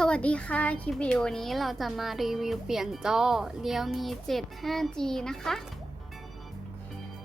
สวัสดีค่ะ คลิปวิดีโอนี้เราจะมารีวิวเปลี่ยนจอ Realme 7 5G นะคะ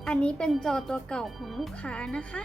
อันนี้เป็นจอตัวเก่าของลูกค้านะคะ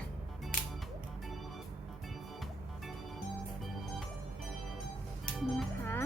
นี่นะคะ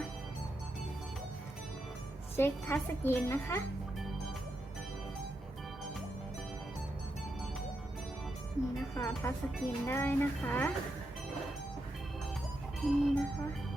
เช็คทัชสกรีนนะคะ นี่นะคะทัชสกรีนได้นะคะ นี่นะคะ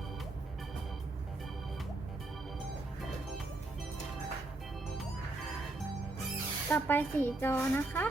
ต่อไปสีจอนะคะ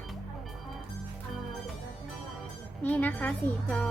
นี่นะคะสีจอ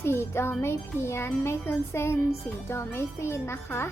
สีจอไม่เพี้ยนไม่ขึ้นเส้น สีจอไม่ซีดนะคะ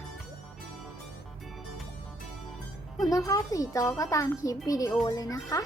คุณภาพสีจอก็ตามคลิปวิดีโอเลยนะคะ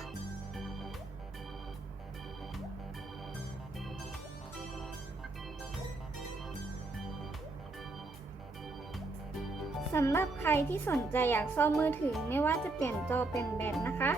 สำหรับใครที่สนใจอยากซ่อมมือถือไม่ว่าจะเปลี่ยนจอเป็นแบตนะคะ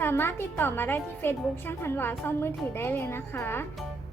สามารถติดต่อมาได้ที่ Facebook ช่างธันวาซ่อมมือถือได้เลยนะคะ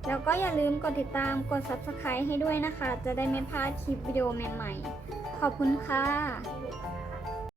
แล้วก็อย่าลืมกดติดตามกด Subscribe ให้ด้วยนะคะ จะได้ไม่พลาดคลิปวิดีโอใหม่ๆ ขอบคุณค่ะ